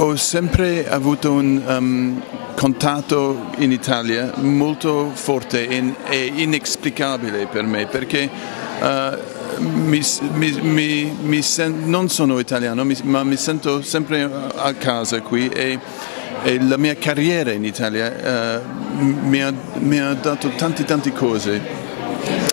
ho sempre avuto un um, contatto in Italia molto forte e inesplicabile per me perché uh, mi, mi, mi non sono italiano ma mi sento sempre a casa qui e, e la mia carriera in Italia uh, ha, mi, ha, dato tante tante cose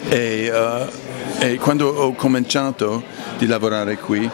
e, uh, e quando ho cominciato di lavorare qui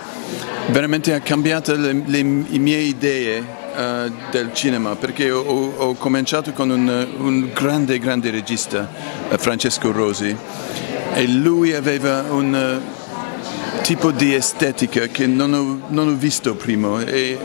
veramente ha cambiato le, le, le mie idee uh, del cinema perché ho, ho cominciato con un, un, grande, grande regista, uh, Francesco Rosi, e lui aveva un uh, tipo di estetica che non ho, non ho visto prima. E,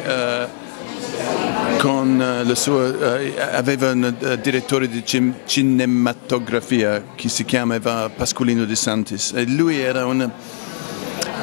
con la sua, aveva un direttore di cinematografia che si chiamava Pascolino De Santis e lui era un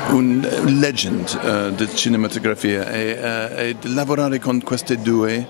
un legend uh, di cinematografia e, uh, e, lavorare con queste due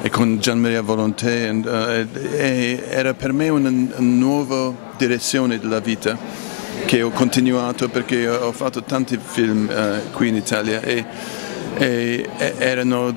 e con Gian Maria Volonté uh, era per me una, una, nuova direzione della vita che ho continuato perché ho fatto tanti film qui in Italia e, e erano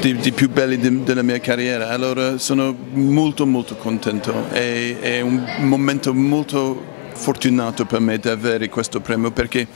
di, di, più belli di, della mia carriera allora sono molto molto contento e, è un momento molto fortunato per me di avere questo premio perché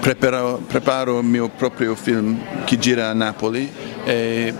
preparo, preparo il mio proprio film che gira a Napoli e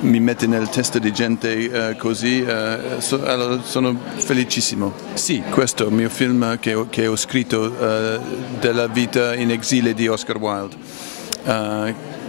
mi mette nel testa di gente uh, così, uh, so, allora sono felicissimo. Sì, questo è il mio film che ho, che ho scritto uh, della vita in exile di Oscar Wilde.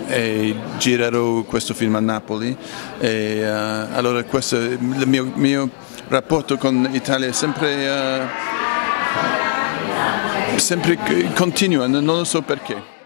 E girerò questo film a Napoli e allora questo il mio, mio rapporto con l'Italia è sempre sempre continua, non lo so perché.